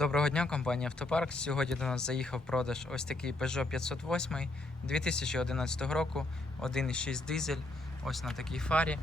Доброго дня, компанія Автопарк. Сьогодні до нас заїхав продаж ось такий Peugeot 508 2011 року, 1,6 дизель, ось на такій фарі,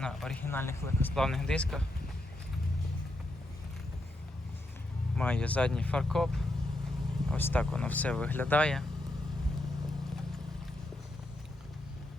на оригінальних легкосплавних дисках. Має задній фаркоп. Ось так воно все виглядає.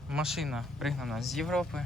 Машина пригнана з Європи.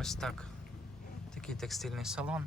Ось так. Такий текстильний салон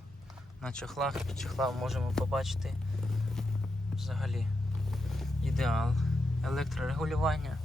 на чохлах. Під чохла можемо побачити взагалі ідеал. Електрорегулювання,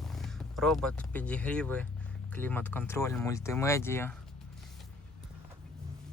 робот, підігріви, клімат-контроль, мультимедіа,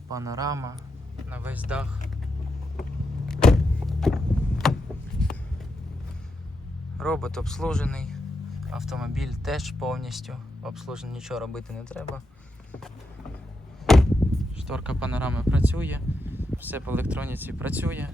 панорама на весь дах. Робот обслужений, автомобіль теж повністю обслужений, нічого робити не треба. Шторка панорами працює, все по електроніці працює.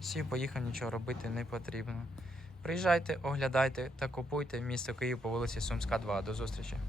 Всі поїхав, нічого робити не потрібно. Приїжджайте, оглядайте та купуйте місто Київ по вулиці Сумська, 2. До зустрічі!